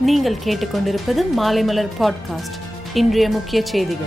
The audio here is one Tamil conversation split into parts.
நீங்கள் கேட்டுக்கொண்டிருப்பது மாலைமலர் பாட்காஸ்ட் இன்றைய முக்கிய செய்திகள்.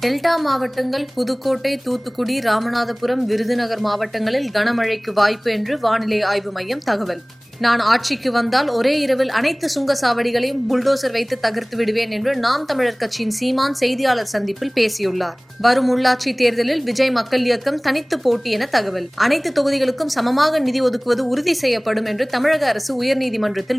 டெல்டா மாவட்டங்கள் புதுக்கோட்டை தூத்துக்குடி ராமநாதபுரம் விருதுநகர் மாவட்டங்களில் கனமழைக்கு வாய்ப்பு என்று வானிலை ஆய்வு மையம் தகவல். நான் ஆட்சிக்கு வந்தால் ஒரே இரவில் அனைத்து சுங்கசாவடிகளையும் புல்டோசர் வைத்து தகர்த்து விடுவேன் என்று நாம் தமிழர் கட்சியின் சீமான் செய்தியாளர் சந்திப்பில் பேசியுள்ளார். வரும் உள்ளாட்சி தேர்தலில் விஜய் மக்கள் இயக்கம் தனித்து போட்டி என தகவல். அனைத்து தொகுதிகளுக்கும் சமமாக நிதி ஒதுக்குவது உறுதி செய்யப்படும் என்று தமிழக அரசு உயர்நீதிமன்றத்தில்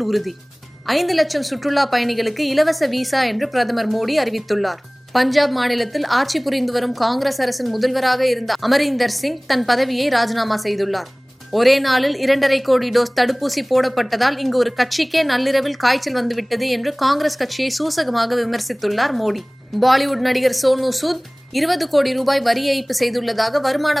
உறுதி. ஐந்து லட்சம் சுற்றுலா பயணிகளுக்கு இலவச விசா என்று பிரதமர் மோடி அறிவித்துள்ளார். பஞ்சாப் மாநிலத்தில் ஆட்சி புரிந்து வரும் காங்கிரஸ் அரசின் முதல்வராக இருந்த அமரீந்தர் சிங் தன் பதவியை ராஜினாமா செய்துள்ளார். ஒரே நாளில் இரண்டரை கோடி டோஸ் தடுப்பூசி போடப்பட்டதால் இங்கு ஒரு கட்சிக்கே நள்ளிரவில் காய்ச்சல் வந்துவிட்டது என்று காங்கிரஸ் கட்சியை சூசகமாக விமர்சித்துள்ளார் மோடி. பாலிவுட் நடிகர் சோனு சூத் இருபது கோடி ரூபாய் வரி ஏய்ப்பு செய்துள்ளதாக வருமான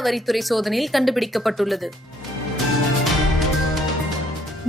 வரித்துறை சோதனையில் கண்டுபிடிக்கப்பட்டுள்ளது.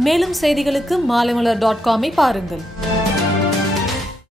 மேலும் செய்திகளுக்கு மாலைமலர் டாட் காமை பாருங்கள்.